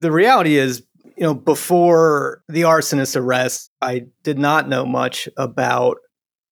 The reality is, you know, before the arsonist arrest, I did not know much about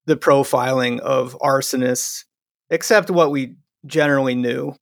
the profiling of arsonists, except what we generally knew.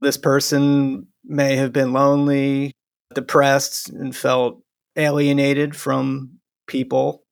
This person may have been lonely, depressed, and felt alienated from people,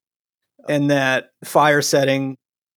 and that fire setting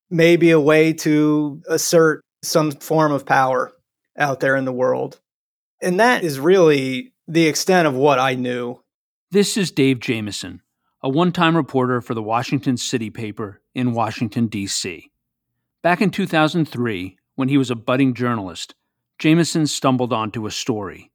may be a way to assert some form of power out there in the world. And that is really the extent of what I knew. This is Dave Jamieson, a one time reporter for the Washington City paper in Washington, D.C. Back in 2003, when he was a budding journalist, Jamieson stumbled onto a story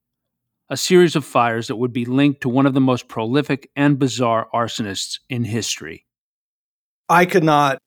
a series of fires that would be linked to one of the most prolific and bizarre arsonists in history. I could not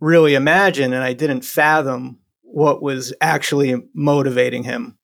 really imagine, and I didn't fathom what was actually motivating him,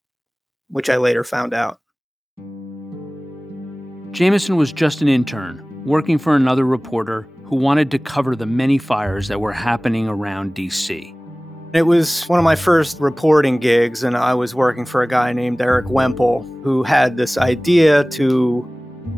which I later found out. Jamieson was just an intern, working for another reporter who wanted to cover the many fires that were happening around DC. It was one of my first reporting gigs, and I was working for a guy named Erik Wemple who had this idea to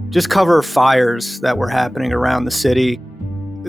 just cover fires that were happening around the city.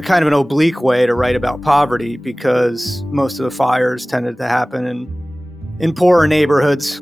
Kind of an oblique way to write about poverty because most of the fires tended to happen in, in poorer neighborhoods.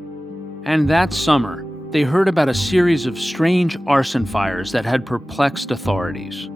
And that summer, they heard about a series of strange arson fires that had perplexed authorities.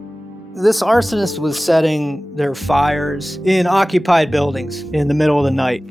This arsonist was setting their fires in occupied buildings in the middle of the night.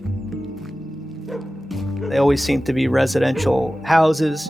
They always seemed to be residential houses.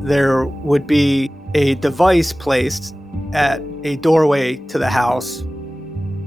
There would be a device placed at a doorway to the house,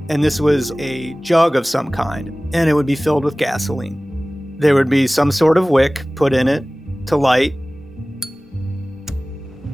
and this was a jug of some kind, and it would be filled with gasoline. There would be some sort of wick put in it to light,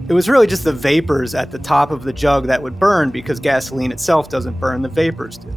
it was really just the vapors at the top of the jug that would burn because gasoline itself doesn't burn, the vapors do.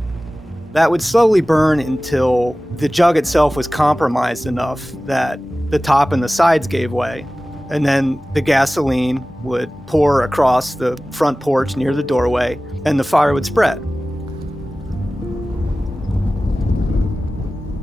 That would slowly burn until the jug itself was compromised enough that the top and the sides gave way. And then the gasoline would pour across the front porch near the doorway, and the fire would spread.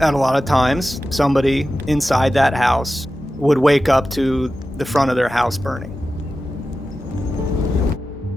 And a lot of times, somebody inside that house would wake up to the front of their house burning.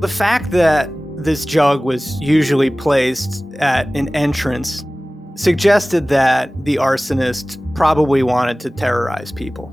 The fact that this jug was usually placed at an entrance suggested that the arsonist probably wanted to terrorize people.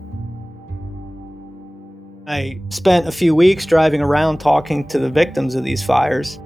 I spent a few weeks driving around talking to the victims of these fires.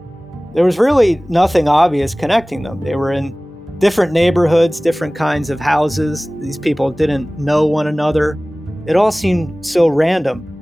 There was really nothing obvious connecting them. They were in different neighborhoods, different kinds of houses. These people didn't know one another. It all seemed so random.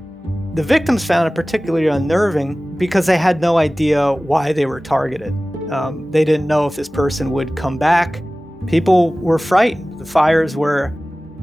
The victims found it particularly unnerving because they had no idea why they were targeted. Um, they didn't know if this person would come back. People were frightened. The fires were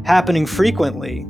happening frequently.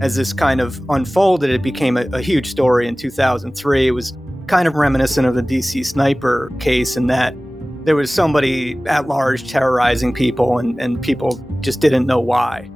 As this kind of unfolded, it became a, a huge story in 2003. It was kind of reminiscent of the DC sniper case in that there was somebody at large terrorizing people, and, and people just didn't know why.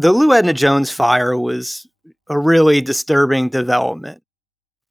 The Lou Edna Jones fire was a really disturbing development.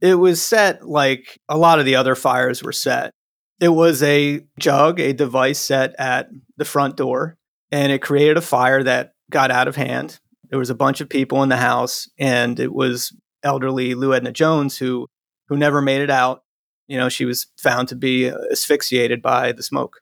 It was set like a lot of the other fires were set. It was a jug, a device set at the front door, and it created a fire that got out of hand. There was a bunch of people in the house, and it was elderly Lou Edna Jones who who never made it out. You know, she was found to be asphyxiated by the smoke.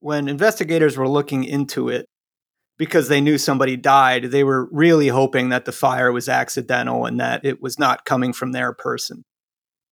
When investigators were looking into it, because they knew somebody died, they were really hoping that the fire was accidental and that it was not coming from their person.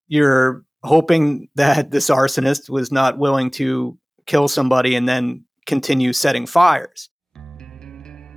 You're hoping that this arsonist was not willing to kill somebody and then continue setting fires.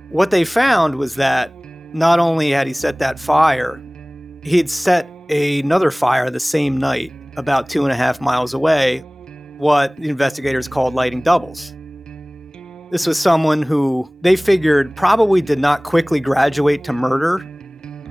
What they found was that not only had he set that fire, he'd set another fire the same night about two and a half miles away, what investigators called lighting doubles. This was someone who they figured probably did not quickly graduate to murder.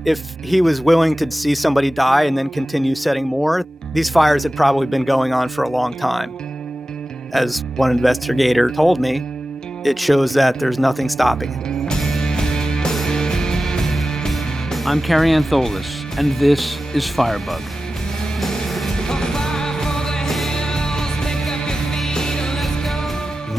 If he was willing to see somebody die and then continue setting more, these fires had probably been going on for a long time. As one investigator told me, it shows that there's nothing stopping it. I'm Kary Antholis, and this is Firebug.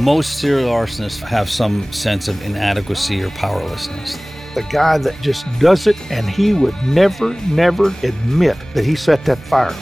Most serial arsonists have some sense of inadequacy or powerlessness. The guy that just does it, and he would never, never admit that he set that fire.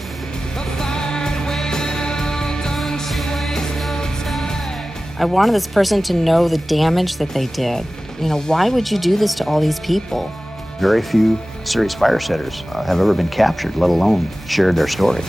I wanted this person to know the damage that they did. You know, why would you do this to all these people? Very few serious fire setters uh, have ever been captured, let alone shared their story.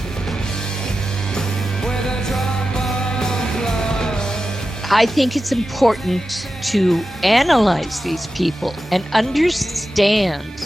I think it's important to analyze these people and understand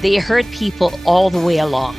they hurt people all the way along.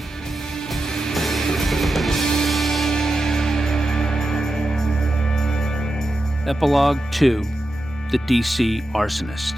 Epilogue 2 The DC Arsonist.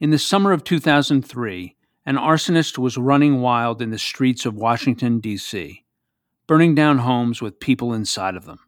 In the summer of 2003, an arsonist was running wild in the streets of Washington, D.C., burning down homes with people inside of them.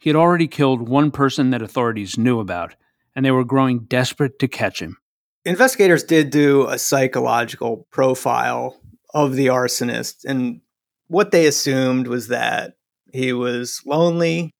He had already killed one person that authorities knew about, and they were growing desperate to catch him. Investigators did do a psychological profile of the arsonist, and what they assumed was that he was lonely,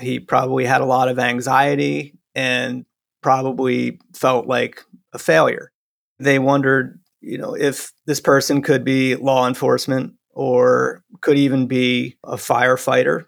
he probably had a lot of anxiety, and probably felt like a failure. They wondered, you know, if this person could be law enforcement or could even be a firefighter.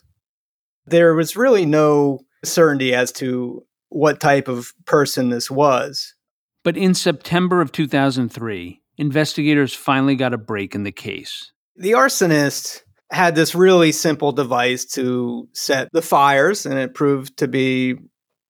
There was really no certainty as to what type of person this was. But in September of 2003, investigators finally got a break in the case. The arsonist had this really simple device to set the fires, and it proved to be,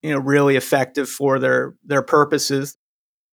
you know, really effective for their their purposes.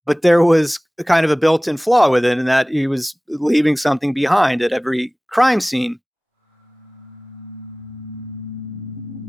But there was kind of a built-in flaw with it, in that he was leaving something behind at every crime scene.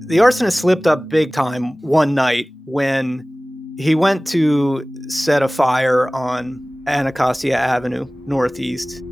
The arsonist slipped up big time one night when he went to set a fire on Anacostia Avenue Northeast.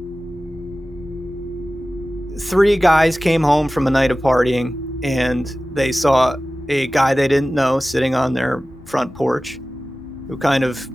Three guys came home from a night of partying and they saw a guy they didn't know sitting on their front porch who kind of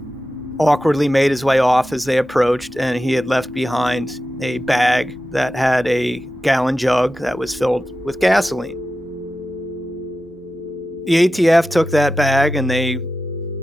awkwardly made his way off as they approached, and he had left behind a bag that had a gallon jug that was filled with gasoline. The ATF took that bag and they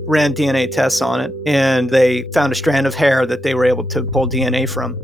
ran DNA tests on it, and they found a strand of hair that they were able to pull DNA from.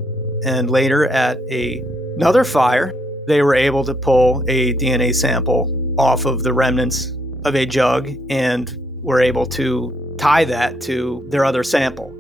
And later, at a, another fire, they were able to pull a DNA sample off of the remnants of a jug and were able to tie that to their other sample.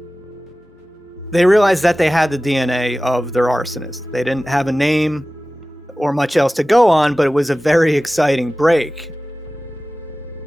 They realized that they had the DNA of their arsonist. They didn't have a name or much else to go on, but it was a very exciting break.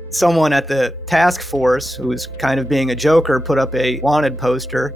Someone at the task force, who was kind of being a joker, put up a wanted poster.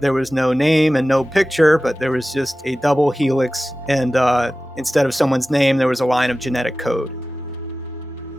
There was no name and no picture, but there was just a double helix, and uh, instead of someone's name, there was a line of genetic code.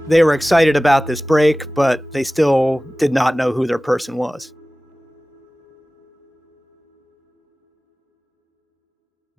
They were excited about this break, but they still did not know who their person was.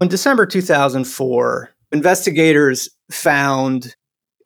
In December 2004, investigators found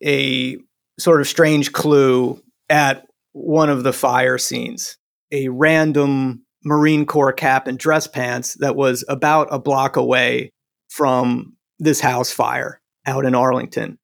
a sort of strange clue at one of the fire scenes a random Marine Corps cap and dress pants that was about a block away from this house fire out in Arlington.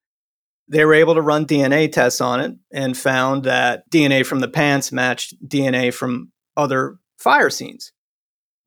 They were able to run DNA tests on it and found that DNA from the pants matched DNA from other fire scenes.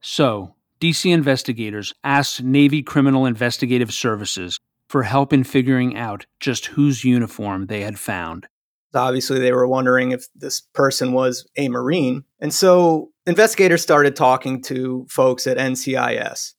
So, DC investigators asked Navy Criminal Investigative Services for help in figuring out just whose uniform they had found. Obviously, they were wondering if this person was a Marine. And so investigators started talking to folks at NCIS.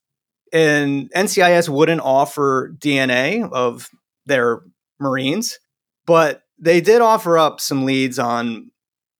And NCIS wouldn't offer DNA of their Marines, but they did offer up some leads on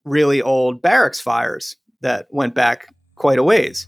really old barracks fires that went back quite a ways.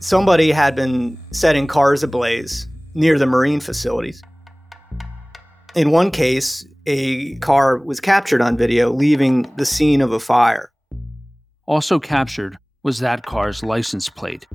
Somebody had been setting cars ablaze near the Marine facilities. In one case, a car was captured on video leaving the scene of a fire. Also captured was that car's license plate.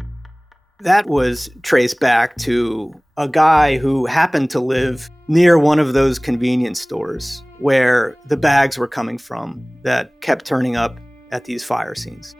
That was traced back to a guy who happened to live near one of those convenience stores where the bags were coming from that kept turning up at these fire scenes.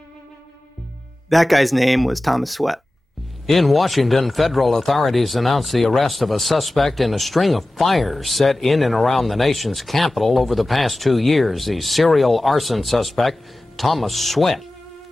That guy's name was Thomas Sweat. In Washington, federal authorities announced the arrest of a suspect in a string of fires set in and around the nation's capital over the past two years. The serial arson suspect, Thomas Sweat.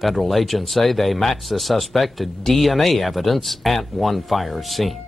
Federal agents say they matched the suspect to DNA evidence at one fire scene.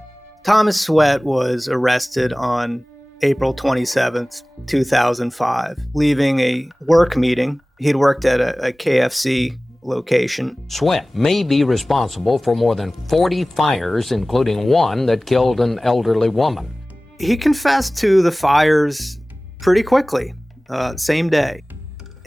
Thomas Sweat was arrested on April 27th, 2005, leaving a work meeting. He'd worked at a, a KFC location. Sweat may be responsible for more than 40 fires, including one that killed an elderly woman. He confessed to the fires pretty quickly, uh, same day.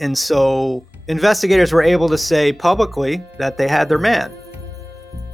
And so investigators were able to say publicly that they had their man.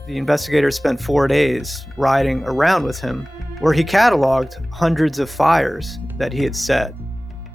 The investigators spent four days riding around with him, where he cataloged hundreds of fires that he had set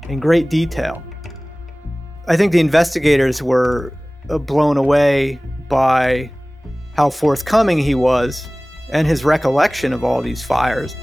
in great detail. I think the investigators were uh, blown away by how forthcoming he was and his recollection of all these fires.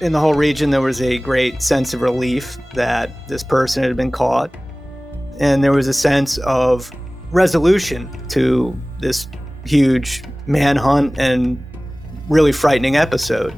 In the whole region, there was a great sense of relief that this person had been caught, and there was a sense of resolution to this huge manhunt and really frightening episode.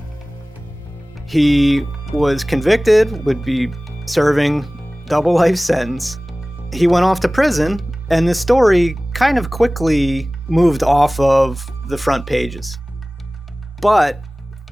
He was convicted, would be serving double life sentence. He went off to prison and the story kind of quickly moved off of the front pages. But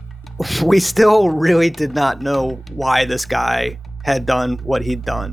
we still really did not know why this guy had done what he'd done.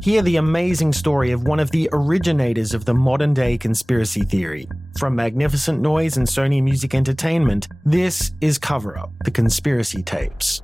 Hear the amazing story of one of the originators of the modern day conspiracy theory. From Magnificent Noise and Sony Music Entertainment, this is Cover Up The Conspiracy Tapes.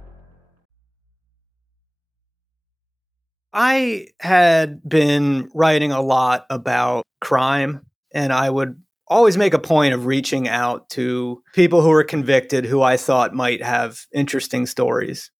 I had been writing a lot about crime, and I would always make a point of reaching out to people who were convicted who I thought might have interesting stories.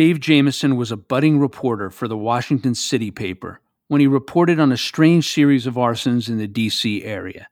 Dave Jamieson was a budding reporter for the Washington City paper when he reported on a strange series of arsons in the D.C. area.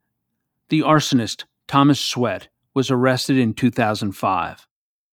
The arsonist, Thomas Sweat, was arrested in 2005.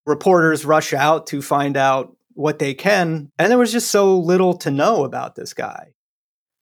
Reporters rush out to find out what they can, and there was just so little to know about this guy.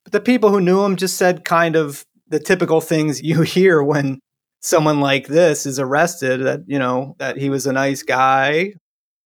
But the people who knew him just said kind of the typical things you hear when someone like this is arrested that, you know, that he was a nice guy,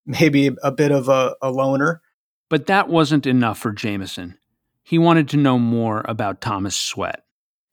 maybe a bit of a, a loner. But that wasn't enough for Jamieson. He wanted to know more about Thomas Sweat.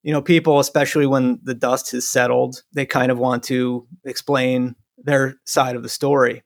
You know, people, especially when the dust has settled, they kind of want to explain their side of the story.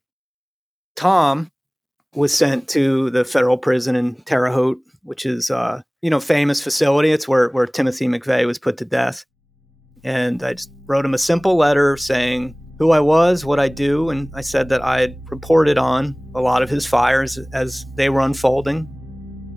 Tom was sent to the federal prison in Terre Haute, which is, uh, you know, famous facility. It's where, where Timothy McVeigh was put to death. And I just wrote him a simple letter saying, who I was, what I do, and I said that I had reported on a lot of his fires as they were unfolding,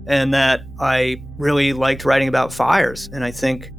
and that I really liked writing about fires, and I think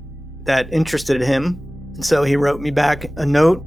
that interested him. And so he wrote me back a note.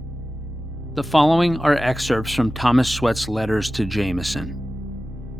The following are excerpts from Thomas Sweat's letters to Jamieson.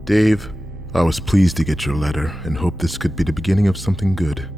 Dave, I was pleased to get your letter and hope this could be the beginning of something good.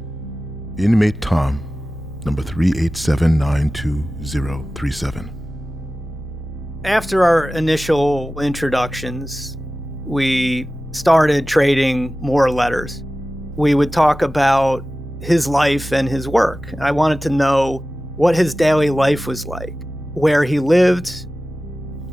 Inmate Tom, number 3879237 after our initial introductions, we started trading more letters. We would talk about his life and his work. I wanted to know what his daily life was like, where he lived.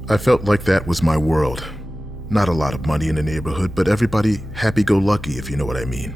I felt like that was my world. Not a lot of money in the neighborhood, but everybody happy go lucky, if you know what I mean.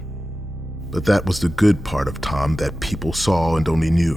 But that was the good part of Tom that people saw and only knew.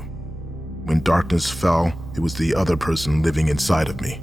When darkness fell, it was the other person living inside of me.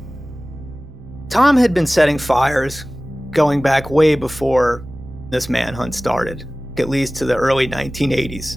Tom had been setting fires going back way before this manhunt started, at least to the early 1980s.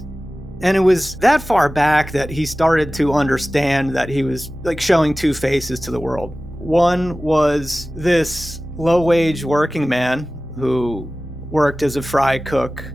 And it was that far back that he started to understand that he was like showing two faces to the world. One was this low wage working man who worked as a fry cook.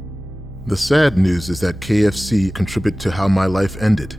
The sad news is that KFC contributed to how my life ended.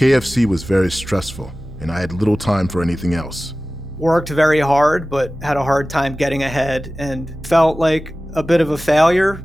KFC was very stressful, and I had little time for anything else. Worked very hard, but had a hard time getting ahead and felt like a bit of a failure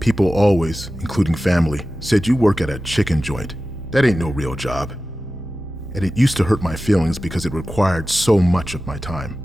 People always, including family, said you work at a chicken joint. That ain't no real job. And it used to hurt my feelings because it required so much of my time.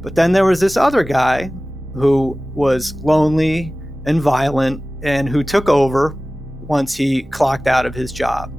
But then there was this other guy who was lonely and violent and who took over once he clocked out of his job.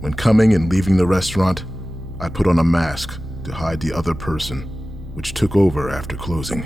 When coming and leaving the restaurant, I put on a mask to hide the other person, which took over after closing.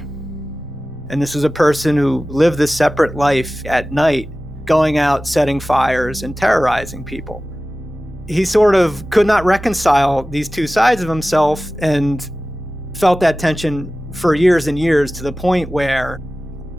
And this was a person who lived this separate life at night, going out, setting fires, and terrorizing people. He sort of could not reconcile these two sides of himself and felt that tension for years and years to the point where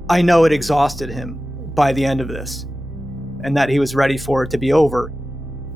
I know it exhausted him by the end of this and that he was ready for it to be over.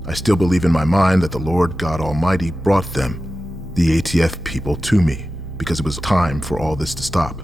I still believe in my mind that the Lord God Almighty brought them, the ATF people, to me because it was time for all this to stop.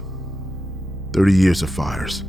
30 years of fires.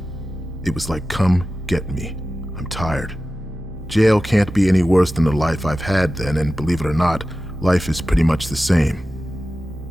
It was like, come get me. I'm tired. Jail can't be any worse than the life I've had then, and believe it or not, life is pretty much the same.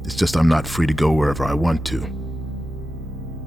It's just I'm not free to go wherever I want to.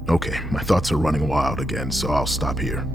Okay, my thoughts are running wild again, so I'll stop here.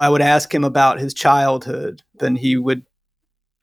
I would ask him about his childhood, then he would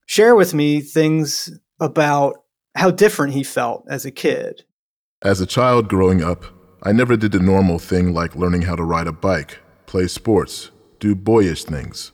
share with me things about how different he felt as a kid. As a child growing up, I never did the normal thing like learning how to ride a bike, play sports, do boyish things.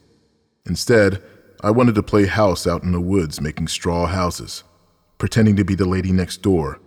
Instead, I wanted to play house out in the woods making straw houses, pretending to be the lady next door.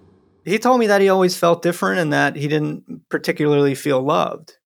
He told me that he always felt different and that he didn't particularly feel loved.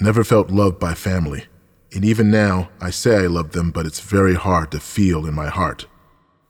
Never felt loved by family. And even now, I say I love them, but it's very hard to feel in my heart.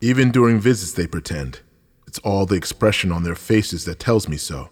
Even during visits, they pretend. It's all the expression on their faces that tells me so.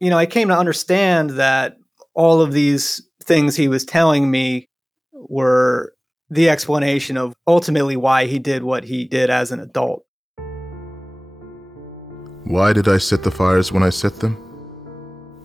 You know, I came to understand that all of these things he was telling me were the explanation of ultimately why he did what he did as an adult. Why did I set the fires when I set them?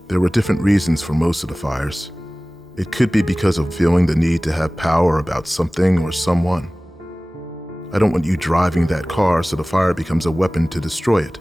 There were different reasons for most of the fires. It could be because of feeling the need to have power about something or someone. I don't want you driving that car so the fire becomes a weapon to destroy it.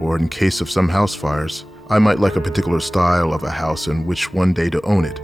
Or in case of some house fires, I might like a particular style of a house and wish one day to own it.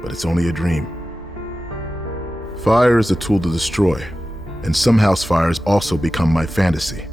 But it's only a dream. Fire is a tool to destroy, and some house fires also become my fantasy.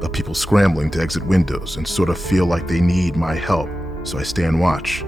Of people scrambling to exit windows and sort of feel like they need my help, so I stay and watch.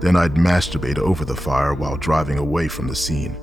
Then I'd masturbate over the fire while driving away from the scene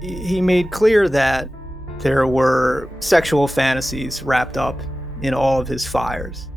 he made clear that there were sexual fantasies wrapped up in all of his fires.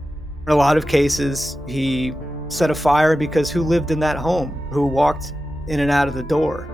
In a lot of cases, he set a fire because who lived in that home, who walked in and out of the door.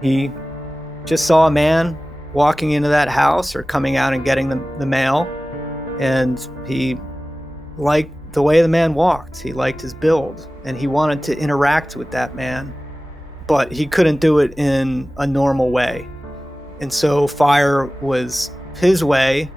He just saw a man walking into that house or coming out and getting the, the mail, and he liked the way the man walked. He liked his build, and he wanted to interact with that man but he couldn't do it in a normal way. And so fire was his way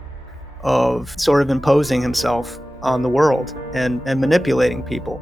of sort of imposing himself on the world and, and manipulating people.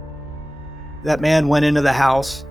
That man went into the house,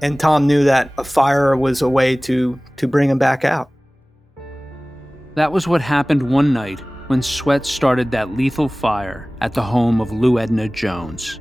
and Tom knew that a fire was a way to, to bring him back out. That was what happened one night when Sweat started that lethal fire at the home of Lou Edna Jones.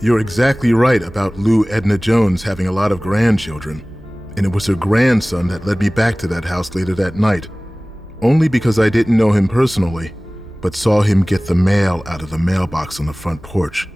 You're exactly right about Lou Edna Jones having a lot of grandchildren, and it was her grandson that led me back to that house later that night. Only because I didn't know him personally, but saw him get the mail out of the mailbox on the front porch.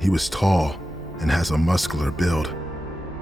He was tall and has a muscular build,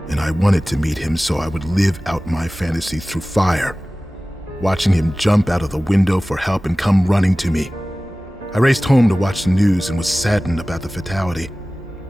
and I wanted to meet him so I would live out my fantasy through fire. Watching him jump out of the window for help and come running to me. I raced home to watch the news and was saddened about the fatality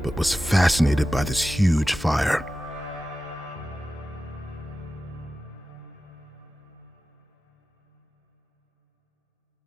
but was fascinated by this huge fire.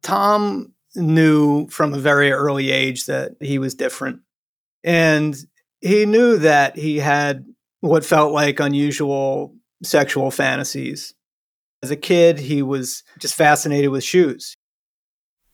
Tom knew from a very early age that he was different. And he knew that he had what felt like unusual sexual fantasies. As a kid, he was just fascinated with shoes.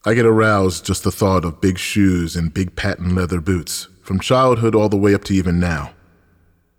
I get aroused just the thought of big shoes and big patent leather boots, from childhood all the way up to even now.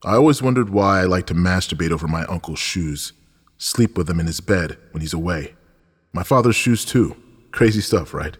I always wondered why I like to masturbate over my uncle's shoes, sleep with him in his bed when he's away. My father's shoes, too. Crazy stuff, right?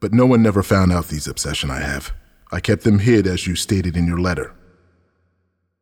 But no one never found out these obsession I have. I kept them hid as you stated in your letter.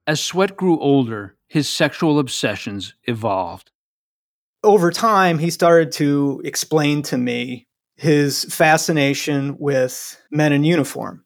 As Sweat grew older, his sexual obsessions evolved. Over time, he started to explain to me his fascination with men in uniform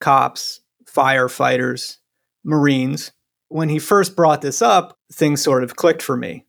cops, firefighters, Marines. When he first brought this up, things sort of clicked for me.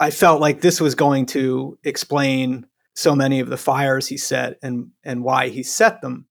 I felt like this was going to explain so many of the fires he set and, and why he set them.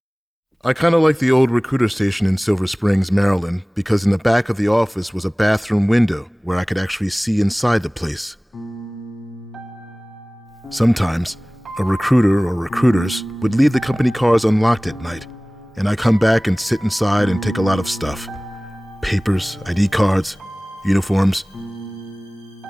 I kind of like the old recruiter station in Silver Springs, Maryland, because in the back of the office was a bathroom window where I could actually see inside the place. Sometimes, a recruiter or recruiters would leave the company cars unlocked at night, and I come back and sit inside and take a lot of stuff papers, ID cards, uniforms.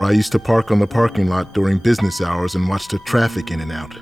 I used to park on the parking lot during business hours and watch the traffic in and out,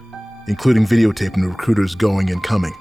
including videotaping the recruiters going and coming.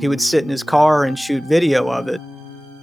He would sit in his car and shoot video of it,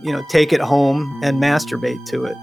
you know, take it home and masturbate to it.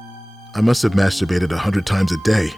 I must have masturbated a hundred times a day.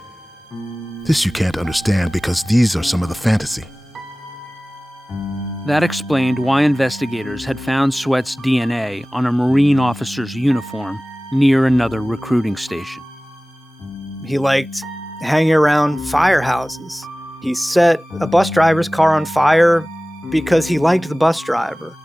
This you can't understand because these are some of the fantasy. That explained why investigators had found Sweat's DNA on a Marine officer's uniform near another recruiting station. He liked hanging around firehouses. He set a bus driver's car on fire because he liked the bus driver.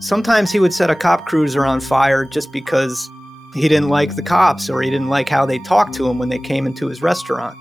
Sometimes he would set a cop cruiser on fire just because he didn't like the cops or he didn't like how they talked to him when they came into his restaurant.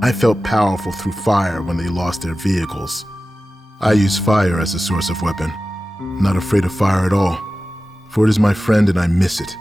I felt powerful through fire when they lost their vehicles. I use fire as a source of weapon. Not afraid of fire at all, for it is my friend and I miss it.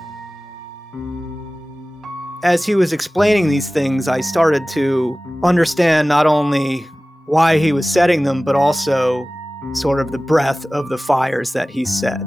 As he was explaining these things, I started to understand not only why he was setting them, but also sort of the breadth of the fires that he set.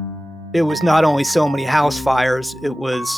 It was not only so many house fires, it was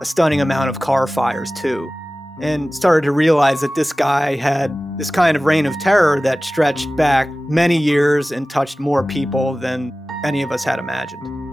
a stunning amount of car fires too and started to realize that this guy had this kind of reign of terror that stretched back many years and touched more people than any of us had imagined.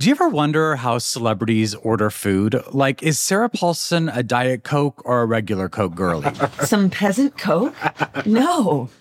Do you ever wonder how celebrities order food? Like, is Sarah Paulson a Diet Coke or a regular Coke girlie? Some peasant Coke? No.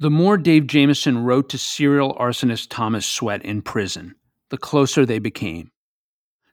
The more Dave Jamieson wrote to serial arsonist Thomas Sweat in prison, the closer they became.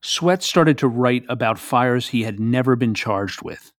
Sweat started to write about fires he had never been charged with.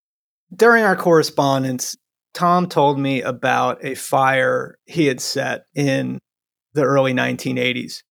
During our correspondence, Tom told me about a fire he had set in the early 1980s,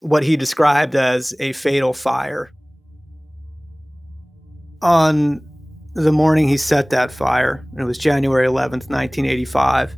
what he described as a fatal fire. On the morning he set that fire, it was January 11th, 1985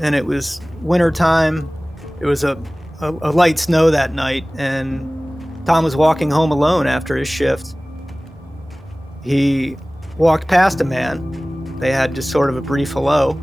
and it was wintertime. It was a, a, a light snow that night, and Tom was walking home alone after his shift. He walked past a man. They had just sort of a brief hello,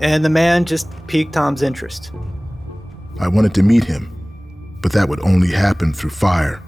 and the man just piqued Tom's interest. I wanted to meet him, but that would only happen through fire.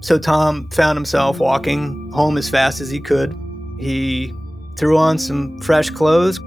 So Tom found himself walking home as fast as he could. He threw on some fresh clothes,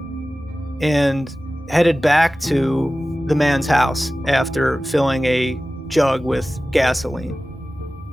and headed back to the man's house after filling a jug with gasoline.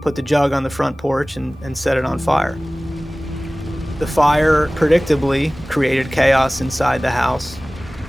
Put the jug on the front porch and, and set it on fire. The fire predictably created chaos inside the house.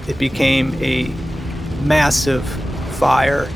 It became a massive fire.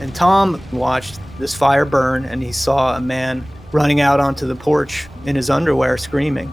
And Tom watched this fire burn and he saw a man running out onto the porch in his underwear screaming.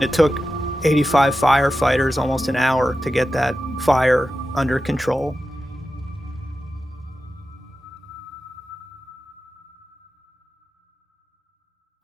It took 85 firefighters almost an hour to get that fire under control.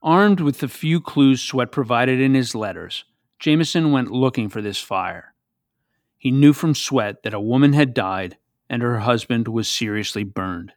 Armed with the few clues Sweat provided in his letters, Jamieson went looking for this fire. He knew from Sweat that a woman had died and her husband was seriously burned.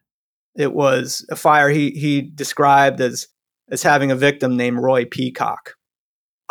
It was a fire he, he described as, as having a victim named Roy Peacock.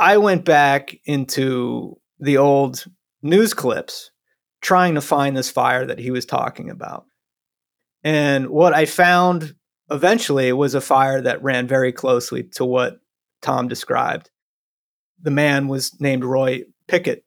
I went back into the old news clips trying to find this fire that he was talking about. And what I found eventually was a fire that ran very closely to what Tom described. The man was named Roy Pickett.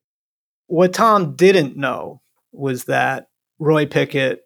What Tom didn't know was that Roy Pickett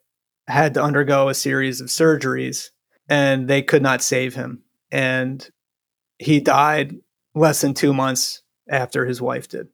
had to undergo a series of surgeries and they could not save him. And he died less than two months after his wife did.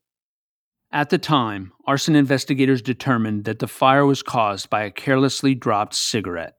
At the time, arson investigators determined that the fire was caused by a carelessly dropped cigarette.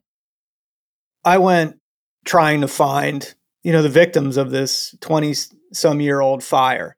I went trying to find, you know, the victims of this 20 some year old fire.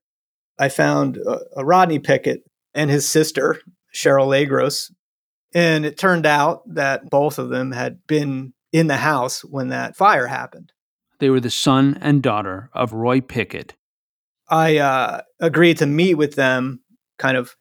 I found uh, Rodney Pickett and his sister, Cheryl Lagros. And it turned out that both of them had been in the house when that fire happened. They were the son and daughter of Roy Pickett. I uh, agreed to meet with them, kind of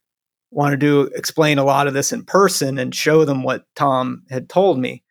wanted to explain a lot of this in person and show them what Tom had told me.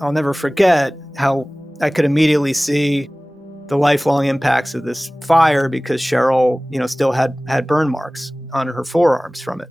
I'll never forget how I could immediately see the lifelong impacts of this fire because Cheryl, you know, still had had burn marks on her forearms from it.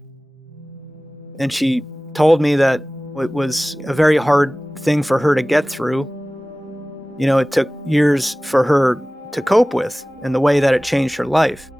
And she told me that it was a very hard thing for her to get through. You know, it took years for her to cope with and the way that it changed her life.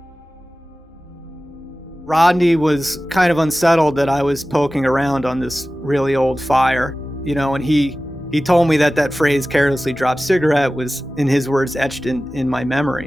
Rodney was kind of unsettled that I was poking around on this really old fire, you know, and he he told me that that phrase carelessly dropped cigarette was in his words etched in, in my memory.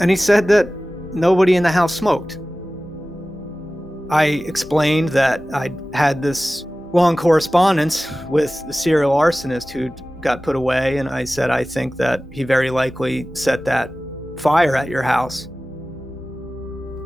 And he said that nobody in the house smoked. I explained that I'd had this long correspondence with the serial arsonist who got put away, and I said I think that he very likely set that fire at your house.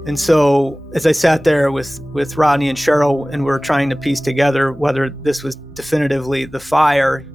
And so, as I sat there with, with Rodney and Cheryl, and we are trying to piece together whether this was definitively the fire,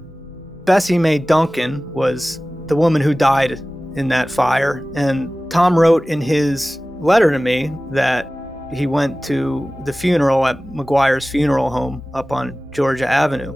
Bessie Mae Duncan was the woman who died in that fire. And Tom wrote in his letter to me that he went to the funeral at McGuire's funeral home up on Georgia Avenue.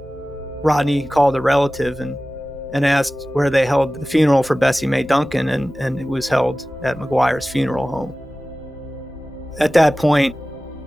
Rodney called a relative and, and asked where they held the funeral for Bessie Mae Duncan, and, and it was held at McGuire's funeral home. At that point,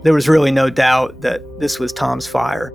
there was really no doubt that this was Tom's fire.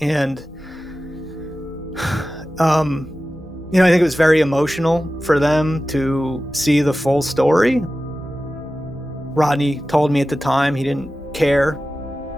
And um, you know, I think it was very emotional for them to see the full story. Rodney told me at the time he didn't care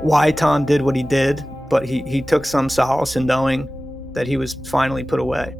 why Tom did what he did, but he, he took some solace in knowing that he was finally put away.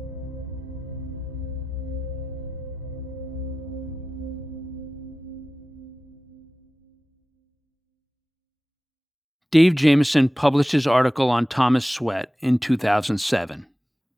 Dave Jamieson published his article on Thomas Sweat in 2007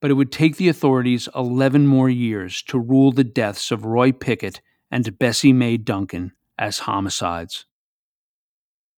but it would take the authorities 11 more years to rule the deaths of Roy Pickett and Bessie Mae Duncan as homicides.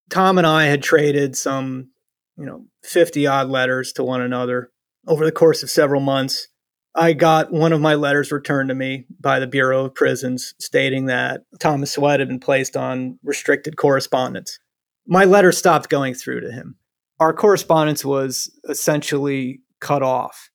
Tom and I had traded some, you know, 50 odd letters to one another over the course of several months. I got one of my letters returned to me by the Bureau of Prisons stating that Thomas Sweat had been placed on restricted correspondence. My letter stopped going through to him. Our correspondence was essentially cut off.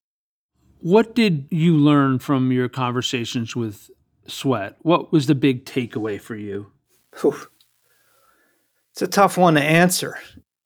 What did you learn from your conversations with Sweat? What was the big takeaway for you? Whew. It's a tough one to answer.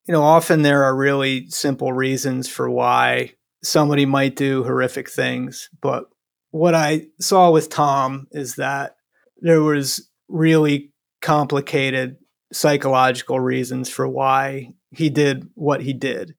You know, often there are really simple reasons for why somebody might do horrific things, but what I saw with Tom is that there was really complicated psychological reasons for why he did what he did.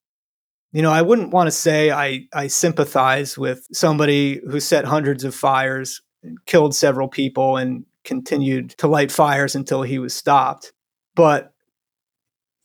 You know, I wouldn't want to say I, I sympathize with somebody who set hundreds of fires, and killed several people, and continued to light fires until he was stopped. But,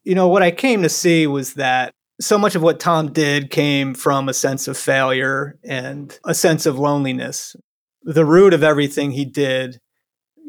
you know, what I came to see was that so much of what Tom did came from a sense of failure and a sense of loneliness. The root of everything he did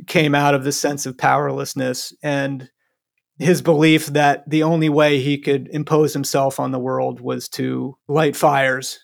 came out of the sense of powerlessness and his belief that the only way he could impose himself on the world was to light fires.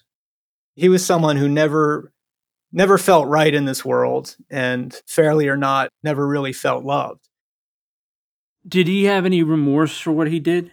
He was someone who never never felt right in this world and fairly or not never really felt loved. Did he have any remorse for what he did?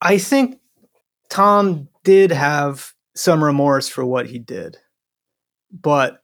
I think Tom did have some remorse for what he did, but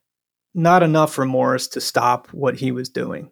not enough remorse to stop what he was doing.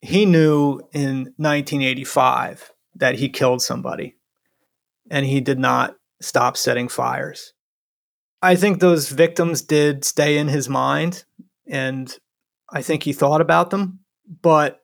He knew in 1985 that he killed somebody, and he did not stop setting fires. I think those victims did stay in his mind, and I think he thought about them, but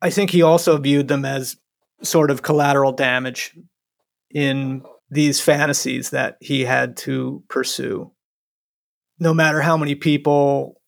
I think he also viewed them as sort of collateral damage in these fantasies that he had to pursue. No matter how many people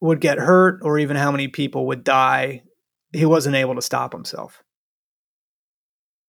would get hurt or even how many people would die, he wasn't able to stop himself.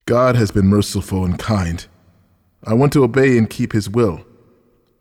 God has been merciful and kind. I want to obey and keep his will,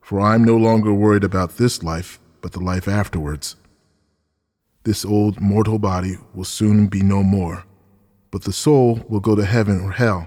for I am no longer worried about this life, but the life afterwards. This old mortal body will soon be no more, but the soul will go to heaven or hell.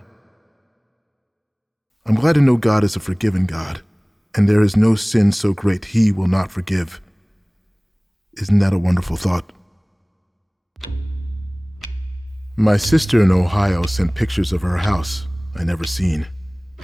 I'm glad to know God is a forgiving God, and there is no sin so great he will not forgive. Isn't that a wonderful thought? My sister in Ohio sent pictures of her house I never seen,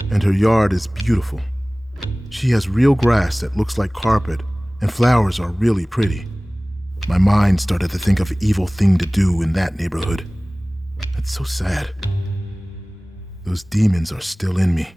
and her yard is beautiful. She has real grass that looks like carpet, and flowers are really pretty. My mind started to think of evil thing to do in that neighborhood. It's so sad. Those demons are still in me.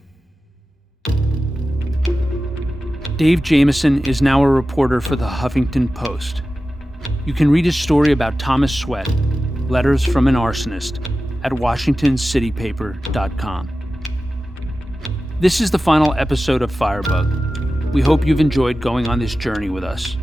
Dave Jamieson is now a reporter for the Huffington Post. You can read his story about Thomas Sweatt, Letters from an Arsonist, at WashingtonCityPaper.com. This is the final episode of Firebug. We hope you've enjoyed going on this journey with us.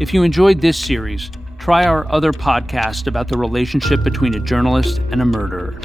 If you enjoyed this series, try our other podcast about the relationship between a journalist and a murderer,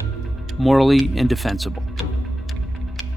Morally Indefensible.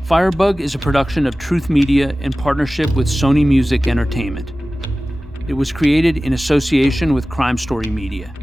Firebug is a production of Truth Media in partnership with Sony Music Entertainment. It was created in association with Crime Story Media.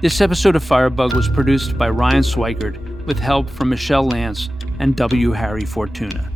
This episode of Firebug was produced by Ryan Swikert with help from Michelle Lance and W. Harry Fortuna.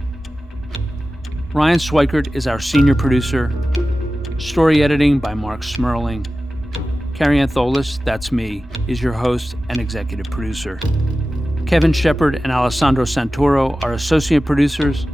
Ryan Swikert is our senior producer. Story editing by Mark Smerling. Kary Antholis, that's me, is your host and executive producer. Kevin Shepard and Alessandro Santoro are associate producers.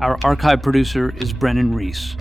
Our archive producer is Brennan Reese.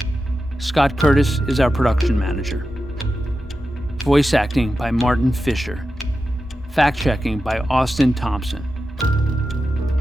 Scott Curtis is our production manager. Voice acting by Martin Fisher. Fact checking by Austin Thompson.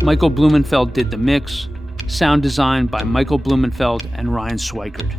Michael Blumenfeld did the mix. Sound design by Michael Blumenfeld and Ryan Swikert.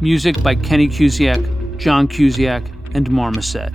Music by Kenny Kusiak, John Kusiak, and Marmoset.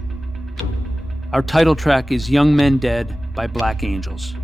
Our title track is Young Men Dead by Black Angels.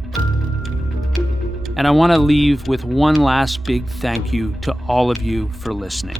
And I want to leave with one last big thank you to all of you for listening.